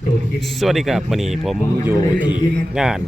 สวัสดีครับวันนี้ผมอยู่ที่งาน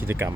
กิจกรรม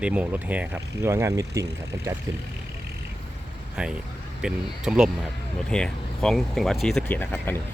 เดโมรถแห่ครับหรือว่างานมิทติ้งครับมันจัดขึ้น ให้เป็นชมรมครับรถแห่ของจังหวัดศรีสะเกษนะครับตอนนี้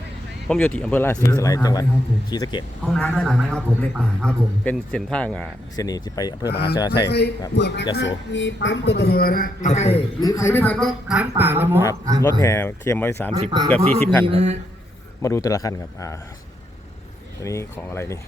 ผมอยู่ที่อำเภอราชสีสไลยจังหวัดศรีสะเกษห้องน้ำด้านหลังนะครับผมในป่าครับผมเป็นเส้นทางอ่าเส้นนี้ที่ไปอำเภอมหาชนะชัยครับเปิดยะโสมีปั๊มปตทนะใกล้ๆหรือใครไม่ทันก็ทานป่าละมอครับรถแห่เคียมไว้สามสิบเกือบสี่สิบคันครับมาดูแต่ละคันครับอ่าตัวนี้ของอะไรนี่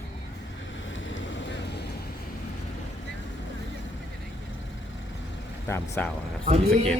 ตามสาวนะครับตอนสีนี้สะเกต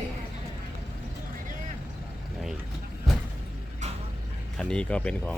ใน คันนี้ก็เป็นของ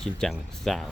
ชินจังสาว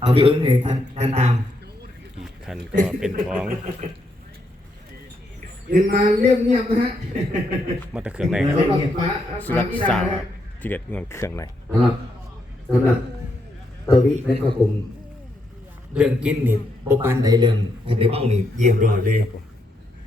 เอาพี่อึ้งเลยทันทันตามอีกคันก็เป็นของเรียนมาเรียบเงียบนะฮะมาตะเครื่องในครับสำหรับฟ้าสุรัตฟ้าสาวนะฮะที่เด็ดเงินเครื่องในสำหรับสำหรับตัววิและก็ผมเรื่องกินนี่โบปานใดเรื่องอันเดบ้องนี่เยี่ยมยอดเลยครับผม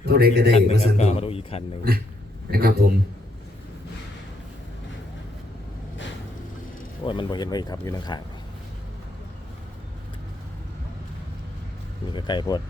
เท่าใดก็ได้คันหนึมางสันก็ติมาดูอีกคันหนึ่ง นะครับผมโอ้ยมันบ่เห็นไว้ครับอยู่ข้างๆนี่ก็ใกล้โพด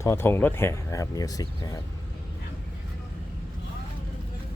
ทอทงรถแห่นะครับมิวสิกนะครับ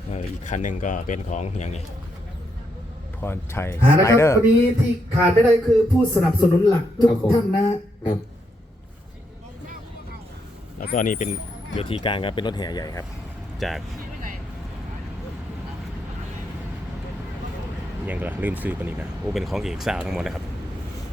เอ่ออีกคันหนึ่งก็เป็นของอย่างนี้พรชัยอ่าสนะไลครับเดอร์วันนี้ที่ขาดไม่ได้คือผู้สนับสนุนหลักทุกท่านนะฮะครับแล้วก็นี่เป็น เวทีกลางครับเป็นรถแห่ใหญ่ครับ จากยังก็ลืมซื้อปานนี้นะโอ้เป็นของเอกสาวทั้งหมดนะครับ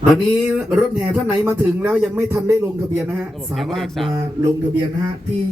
วันนี้รถแห่ท่านไหนมาถึงแล้วยังไม่ทันได้ลงทะเบียนนะฮะระบบสามารถแจ้งมาเอกสารลงทะเบียนนะฮะที่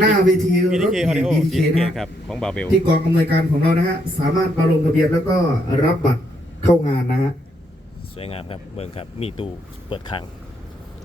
หน้าเวทีรวีดีถเคแห่ออดิโอดีสีเคสะเกนะตฮะครับของบาเบลที่กองอำนวยการของเรานะฮะสามารถมาลงทะเบียนแล้วก็รับบัตรเข้างานนะฮะสวยงามครับเบิ่งครับมีตู้เปิดค้าง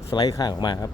สไลด์ข้างออกมาครับ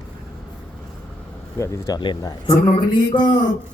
เพื่อที่จะจอดเล่นได้สำหรับวันนี้ก็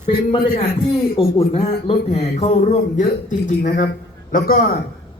เป็นบรรยากาศที่อบอุ่นนะฮะรถแห่เข้าร่วมเยอะจริง ๆนะครับ แล้วก็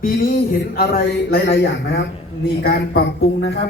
ปีนี้เห็นอะไรหลาย ๆ อย่างนะครับ มีการปรับปรุงนะครับ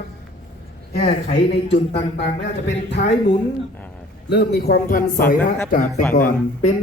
แก้ไขในจุดต่างๆไม่ว่าจะเป็นท้ายหมุน อ่า เริ่มมีความทันสมัยนะครับจากแต่ก่อนฝั่งหนึ่งเป็น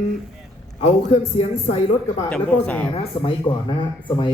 เอาเครื่องเสียงใส่รถกระบะจัมโบ้แล้วก็ซาวด์แห่นะสมัยก่อนนะฮะสมัย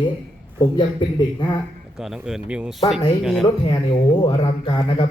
ผมยังเป็นเด็กนะฮะแล้วก็น้องเอิญมิวบ้านสิกไหนนะมีครรับถแห่เนี่ยโอ้โหอลังการนะครับ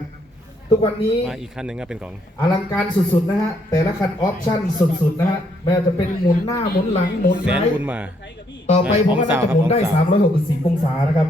ทุกวันนี้มาอีกคันหนึ่งก็เป็นของอลังการสุดๆนะฮะ แต่ละคันออปชั่นสุดๆนะฮะไม่ว่าจะเป็นหมุนหน้าหมุนหลังหมุนแสนท้ายบุญมา ต่อไปผมว่าน่าจะหมุนได้ของสาว360องศานะครับ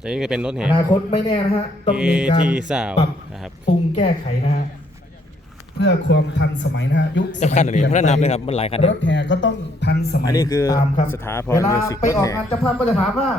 แต่นี่ก็เป็นรถอแห่นาคตไม่แน่นะฮะต้องเอมีการทีสาวปรับนะครับ ปรุงแก้ไขนะฮะเพื่อความทันสมัยนะฮะยุคสจะมัคัยนอะไรเปลี่ยนพระไปนำเลยครับมันหลายคันรถแห่ก็ต้องทันสมัยอันนี้คือตามครับสถาพรเวลามิวสิกไปออกรถแห่งานเจะภาพก็จะถามว่า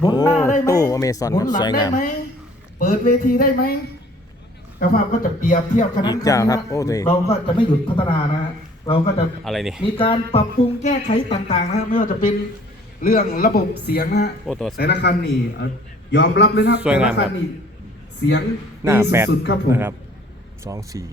หมุนหน้าได้ไหมตู้ Amazon หมุนหลัสวยงได้งามไหมเปิดเวทีได้ไหม เจ้าภาพก็จะเปรียบเทียบคณะอีกเจ้าครับนะโอ้ตัวเองเราก็จะไม่หยุดพัฒนานะฮะเราก็จะอะไรนี่ มีการปรับปรุงแก้ไขต่างๆนะฮะไม่ว่าจะเป็นเรื่องระบบเสียงนะฮะโอ้ตัว แต่ละคันนี่เอ่อยอมรับเลยนะครับสวยแต่งามละคันนี่เสียงหน้าดีแปดสุดๆครับผมนะครับสองสี่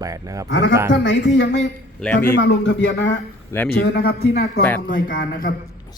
แปดนะครับเอาละครับกลางท่านไหนที่ยังไม่แหลมท่านอีไม่กมาลงทะเบียนนะฮะแหลมอีกเชิญนะครับที่หน้ากองแปด อำนวยการนะครับ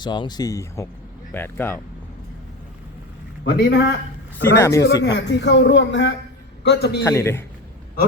สองสี่หกแปดเก้า วันนี้นะฮะที่หน้ารายชื่อร Music ถแห่ครับที่เข้าร่วมนะฮะ ก็จะมีคันนี้ดิ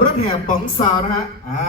รถแห่ป๋องซาวนะฮะอ่า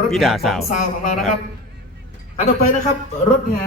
รถวิแห่ดาป๋ซาอวงซาวของเรานะคครัรับบอันต่อไปนะครับ รถแห่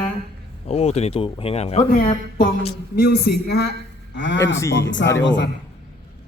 โอ้ตัวนี้ตู้เฮงงามครัรบถแห่ป่องมิวสิกนะฮะอ่า MC ป๋องซาว Audio มาสั่น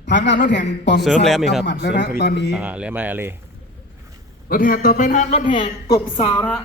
ทางด้านรถแห่ป่องเสริมซาวแหลมอีกครับกำหมัดเสแล้วริมนะทวิตตอนนี้ อ่าแหลมไออะไรรถแห่ต่อไปนะฮะรถแห่กบซาวนะฮะ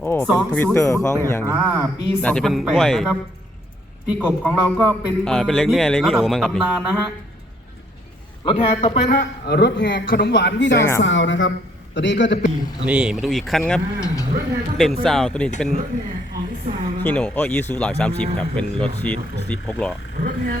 โอ้เป็นทวิตเตอร์ของอย่างนี้อ่าปีน่าจะเป็น2008ไหว้นะครับพี่กบของเราก็เป็นอ่าเป็นเล็กนี่ไงเล็กนี่โอมั้งครับ ตำนานนะฮะ รถแห่ต่อไปนะฮะรถแห่ขนมหวานวิดาสวยงามซาวนะครับ ตอนนี้ก็จะเป็นนี่มาดูอีกคันครับ เด่นซาวตัวนี้จะเป็นฮิโนโอ้อีซูหลายสามสิบครับ เป็นรถชีทสิบหกล้อ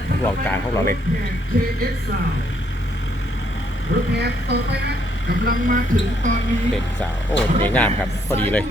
พวกเรากลางพวกเราเล็ก KX ซาวรถแห่ต่อไปนะกำลังมาถึงตอนนี้เด่นซาว โอ้สวยงามครับ พอดีเลย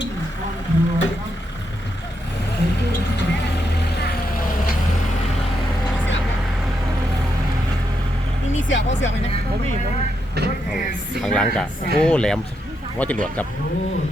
มีเสียงเขาเสียงไหมนะผมมีข้างหลังกะโอ้แหลมว่าจะหลวดกับ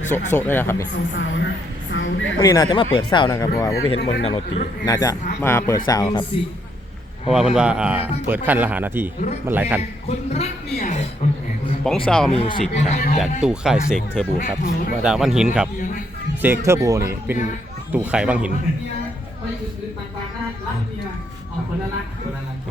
โซโซด้วยนะครับนี่วันนี้น่าจะมาเปิดเศร้านะครับเพราะว่าผมไปเห็นบนนันโรตีน่าจะมาเปิดเศร้าครับ เพราะว่าเพิ่นว่าอ่าเปิดขั้นละหานาทีมันหลายขั้นคนรักเนี่ยปของซาวมิวสิกครับจากตู้ค่ายเสกเทอร์โบครับมาดาวันหินครับเสกเทอร์โบนี่เป็นตู้ค่บางหิน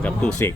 กับตู้เสก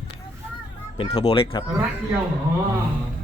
เป็นเทอร์โบเล็กครับ รักเดียวอ๋อ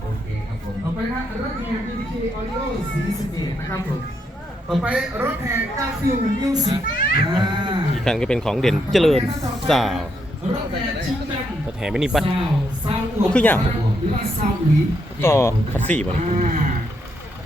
โอเคครับผมต่อไปนะรถแห่ BTK Audio สีสะเกตนะครับผมต่อไปรถแห่กาฟิลมิวสิกอ่าอีกคันก็เป็นของเด่นเจริญสาวรถแห่ชิงจังรถแห่มินิบัสซาวซาวโอ้คืออย่าง หรือว่าซาวอุ๋ยต่อคัสซี่บ่อ่า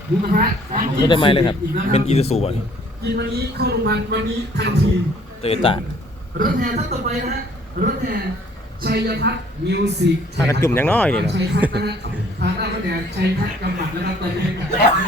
นี่ดูนะฮะรถได้ไหมเลยครับเป็นอีซูซูบ่นี่ กินวันนี้เข้าโรงพยาบาลวันนี้ทันที โตโยต้ารถแห่ท่านต่อไปนะฮะรถแห่ ชัยทัศน์มิวสิกถ้ากันจุ่มยังน้อยนี่เนาะชัยทัศน์นะฮะทางด้านก็เนี่ยชัยทัศน์กำลังนะครับตอนนี้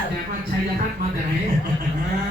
แต่ว่าชัยทัศน์มาแต่ไหน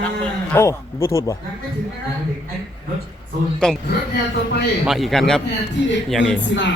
อ่าโอ้บลูทูธบ่ยังไม่ถึงนะครับรถโซนต้องรถแห่ต่อไปมาอีกคันครับถแห่ที่เด็กอย่างนี้ศิลา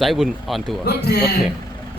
สายบุญออนทัวร์รถแห่รถแห่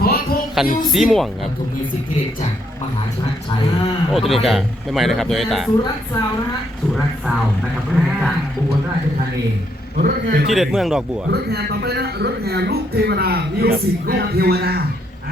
ขอทงคันสีม่วงครับทุกมิวสิกที่เด็ดจากมหาชนะชัยโอ้ตัวนี้ก็ไม่ใหม่เลยครับโตโยต้าสุรัตน์ซาวน์นะฮะสุรัตน์ซาวน์นะครับรถแห่จากอุบลราชธานีรถแห่ เป็นที่เด็ดเมืองดอกบัว รถแห่ต่อไปนะรถแห่ลูกเทวดามิวสิกลูนะกครับเทวดา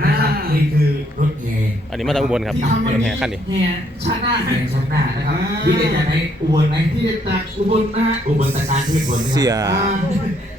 นะครับนี่คือรถแห่อันนี้มาจากอุบลครับที่ทำรถแห่คันนี้แห่ชาติหน้าแห่ชั้นหน้านะครับที่เด็ดจากไหนอุบลไหมที่เด็ดจากอุบลนะฮะอุบลตะการที่ผลเสียอ่า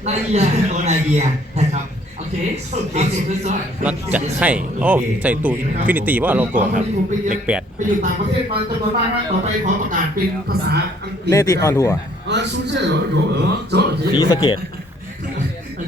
นายเอียโอนาเบียนะครับ โอเคโอเคสุดยอดน็อตจัดให้ โอ้ ใส่ตู้ฟินิตี้ว่าโลโก้ครับเลขแปดไปอยู่ต่างประเทศมาจำนวนมากครับต่อไปขอประกาศเป็นภาษาอังกฤษเนติออนทัวร์เออซูเซ่เหรอโหเออโจ้สีสะเกต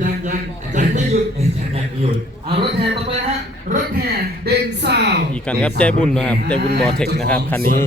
ยังยังยังไม่หยุดแบบหยุดเอารถแห่ต่อไปนะฮะรถแห่เดนซาวอีกคันครับใจบุญนะครับใจบุญบอเทคนะครับคันนี้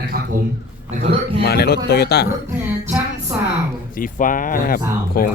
นะครับผมนะครับมาในรถ Toyota รถแห่ช่างซาวสีฟ้านะครับโครง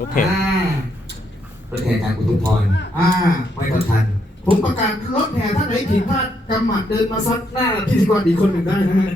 รถแห่อ่า รถแห่จากอุทุมพรอ่าไม่ต้องทัน ผมประกาศรถแห่ท่านไหนผิดพลาดกำหมัดเดินมาซัดหน้าพิธีกรอีกคนหนึ่งได้นะฮะ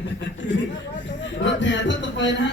รถแห่ท่านต่อไปนะฮะ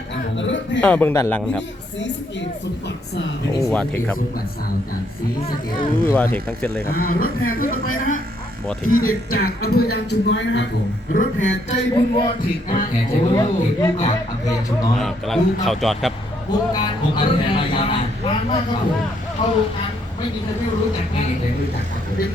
รถแห่เออเบื้องด้านหลังครับสีสะเกตสมบัติซาวโอ้วาเทคครับสมบัติซาวน์จากศรีสะเกษอุ้ยวาเทคทั้งเซตเลยครับอ่ารถแห่ท่านต่อไปนะฮะบอเทคทีเด็ดจากอำเภอยางชุมน้อยนะคครัรับบผมรถแห่ใจบุญวอทิกรถแห่จากอุทุมพรจากอำเภอชุมน้อยอ่ากำลังเข้าจอดครับ วงการวงการแห่มายาวนานนานมากครับผมเข้าวงการไม่มีใครไม่รู้จักไม่นะมีใครรู้จักครับเป็น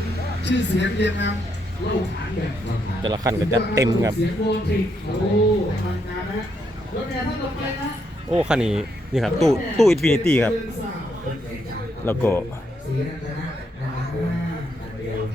ชื่อเสียงเรียงนามโลกฐานแบบเราผ่านแต่ละคันก็จะเต็มครับ เสียงวอทิกโอ้อลังการนะรถแห่ท่านต่อไปนะโอ้คันนี้นี่ครับตู้ตู้อินฟินิตี้ครับ แล้วก็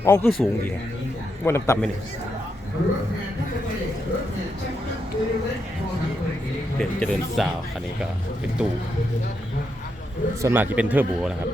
อ๋อคือสูงดีครับว่าน้ำต่ำไปนี่รถแห่ท่านต่งเดีเด่นเจริญสาวคันนี้ก็ เป็นตู้ส่วนมากจะเป็นเทอร์โบนะครับ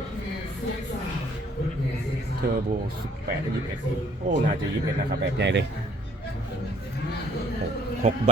เทอร์โบ 18หรือ21โอ้ น่าจะ21นะครับ แบบใหญ่เลยหกหกใบ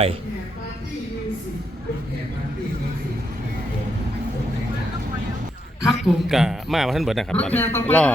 ครับผมก็มาว่าท่านเบิร์ดนะครับตอนนี้ล่อ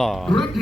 ล่อ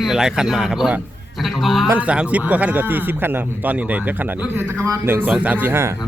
หลายๆคันมาครับเพราะว่าจักรวาลมัน30กว่าคันกับ40คันนะตอนนี้ได้ได้ขนาดรนี้ถแห่จักรวาลหนึ่งสองสามสี่ห้าอ่า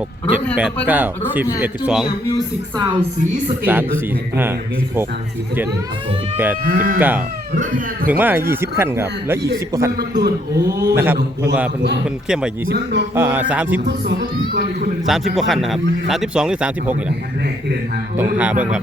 หกเจ็ดแปดเก้าสิบสิบเอ็ดสิบสองรถแห่มิวสิกซาวสีสะเกสามตสี่ห้าสิบหกเจ็ดสิบแปดสิบเก้าถึงว่า20คันครับ แล้วอีก10กว่าคันนะครับเพิ่นว่าเพิ่นเพิ่นเข้มไว้20อ่า30 30กว่าคันนะครับ32หรือ36นี่นะต้องหาเบิ่งครับ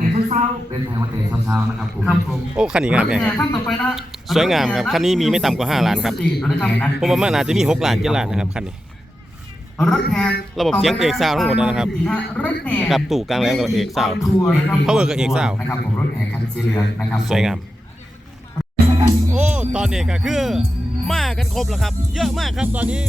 เดินทางมาแต่เช้าๆนะครับผมครับผมโอ้คันนี้งามแฮงครับท่านต่อไปนะสวยงามครับคันนี้มีไม่ต่ำกว่า 5 ล้านครับผมว่ามันอาจจะมี 6 ล้าน7ล้านนะครับคันนี้ รถแห่ระบบเสียงเอกซาวด์ทั้งหมดนะครับรถแห่กับตู้กลางแหลมกับเอกซาวด์ทัวร์นะครับ Power กับเอกซาวด์นะครับผมรถแห่คันสีเหลืองนะครับผสวยงามโอ้ตอนนี้ก็คือมากันครบแล้วครับ เยอะมากครับตอนนี้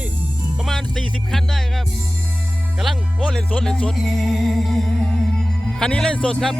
ประมาณ 40 คันได้ครับกำลังโอ้เล่นสดเล่นสดคันนี้เล่นสดครับ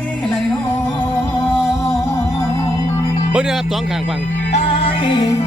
เบิ่งนี่ครับสองข้างฟัง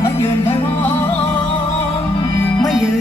มายืนคอยมองมายื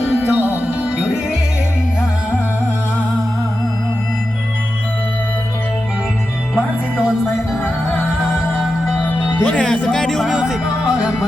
น มาสิโดนใส่ตารถแห่ Sky Dew Music ไป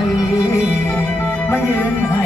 มายืนให้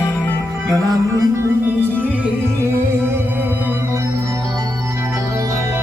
อยู่ลำชี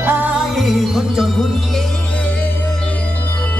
อายคนจนคนเอง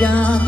อยาก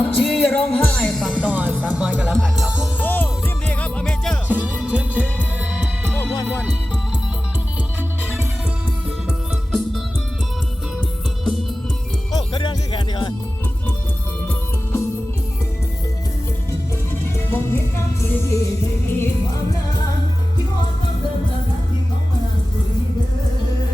น้ำ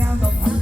งามสมพัน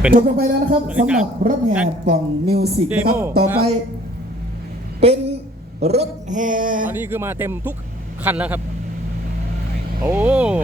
เป็นจบลงไปแล้วนะครับสำหรับรถแห่ป่องมิวสิกนะครับเดโมต่อไป เป็นรถแห่ตอนนี้คือมาเต็มทุกคันแล้วครับ โอ้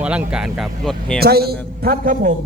อลังการกับรถแห่ชัยนะครับทัศน์ครับผม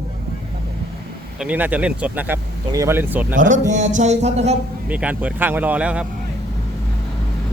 ตตรงนี้น่าจะเล่นสดนะครับ ตรงนี้มาเล่นสดนะครรับ ถแห่ชัยทัศน์นะครับ มีการเปิดข้างไว้รอแล้วครับ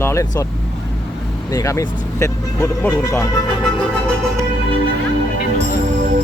รอเล่นสด นี่ครับมีเซตบูดบูดุนก่อน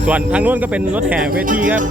ส่วนทางนู้นก็เป็นรถแห่เวทีครับ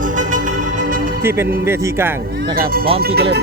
ที่เป็นเวทีกลางนะครับ พร้อมที่จะเล่น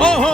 โอ้โห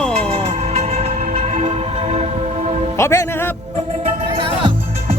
ขอเพลงนะครับ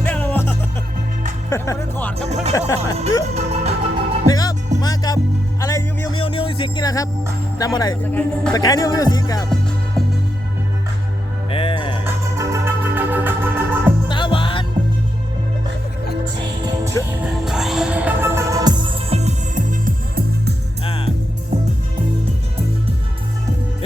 เพลงอะไรวะถอดครับนี่ครับมากับอะไรมิวมิวมิวมิวสิกนี่นะครับจำอะไรสกายนิวมิวสิกครับ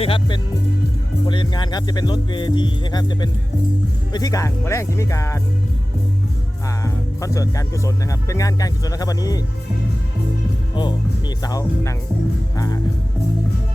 นี่ครับเป็นบริเวณงานครับจะเป็นรถเวทีนะครับจะเป็นเวทีกลางมาแรกที่มีการอคอนเสิร์ตการกุศลนะครับ เป็นงานการกุศลนะครับวันนี้ โอ้มีเสาหนังอ่า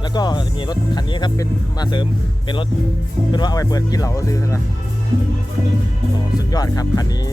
แล้วก็มีรถคันนี้ครับเป็นมาเสริมเป็นรถเป็นว่าเอาไปเปิดกินเหล้าซื้อนะสุดยอดครับคันนี้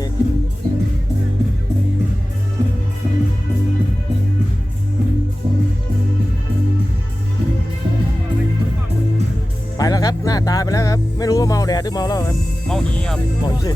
แล้วครับ หน้าตาไปแล้วครับ ไม่รู้ว่าเมาแดดหรือเมาเหล้าครับเมาอีครับเมาอี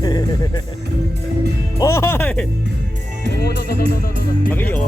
โอ้ยมันก็อยู่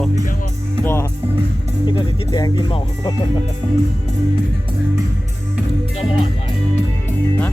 บ่ที่ตัวสิทิศแดงกินเมาฮะ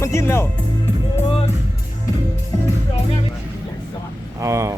มันกินแล้วอ้าว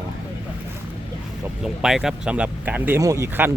จบลงไปครับสำหรับการเดโมอีกขั้น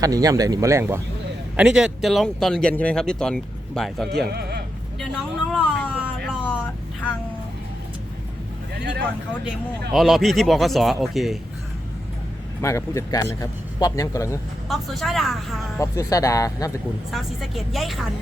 ขั้นนี้ย่ำใดนี่มาแรงบ่ อันนี้จะจะร้องตอนเย็นใช่ไหมครับหรือตอนบ่ายตอนเที่ยง เดี๋ยวน้องน้องรอรอทางพิธีกรเขาเดโมอ๋อรอพี่ที่บกสโอเค มากับผู้จัดการนะครับป๊อบยังก่อนเหรอเงี้ยป๊อปสุชาดาค่ะป๊อบซุสาดานามสกุลสาวศรีสะเกดย่ายขัน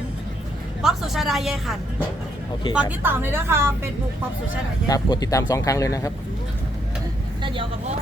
ป๊อปสุชาดาย่ายขันโอเคคฝารักบติดตามเลยด้วยค่ะเฟซบุ๊กป๊อปสุชาดาย่ายครับกดติดตามสองครั้งเลยนะครับแต่เดียวกับพ่อ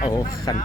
โอ้โหขัน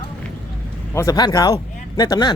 อ๋อสะพานขาวในตำนานแม่ง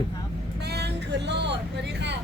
คืนโลดสวัสดีค่ะ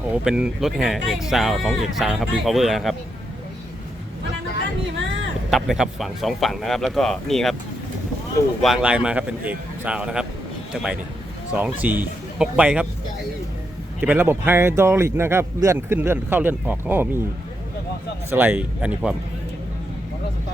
โอ้เป็นรถแห่เอกซาวของเอกซาวครับดูพาวเวอร์นะครับพนันทุกท่านดีมากตับเลยครับฝั่งสองฝั่งนะครับ แล้วก็นี่ครับตู้วางลายมาครับเป็นเอกซาวนะครับจากใบนี่สองสี่หกใบครับ จะเป็นระบบไฮดรอลิกนะครับเลื่อนขึ้นเลื่อนเข้าเลื่อนออกอ๋อมีสไลด์อันนี้ความ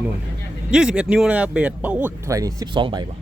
นู่นยี่สิบเอ็ดนิ้วนะครับเบสเป้าอุ๊ยเท่าไหร่นี่สิบสองใบป่ะ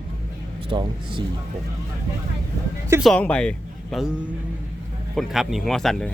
สองสี่หกสิบสองใบ ปื้อคนขับนี่หัวสั่นเลย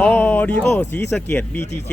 ออดีโอสีสะเกต BTK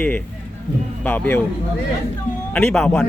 บ่าวเบล อันนี้บ่าวบอล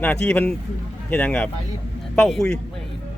หน้าที่เพิ่นเฮ็ดหยังกับ เป้าคุย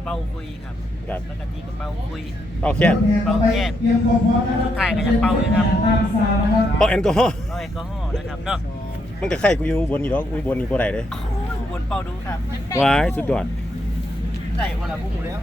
เป้าคุยครับครับปกติก็เป้าคุย เป้าแค่นเป้าแก้สุดท้ายก็จะเป้าเลยครับเป้าแอลกอฮอล์เป้าแอลกอฮอล์นะครับเนาะมันก็ไข่กูอยู่บนนี่ดอกอุ้ยบนนี่บ่ได้เด้บ นเป้าดูครับว้ายสุดยอดใส่คนละพุ่งแล้ว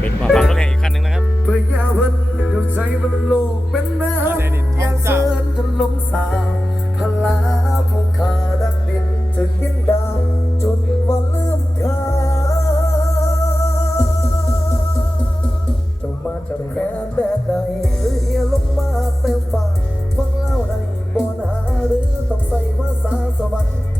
เป็นมาฟังรถแห่อีกคันหนึงนะครับพยาพันอยู่ใจมันโลกเป็นน้ำอย่างเสินทะลงสา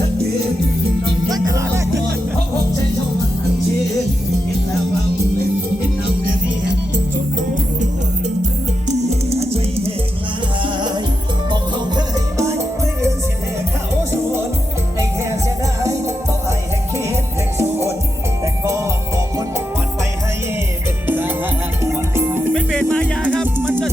จู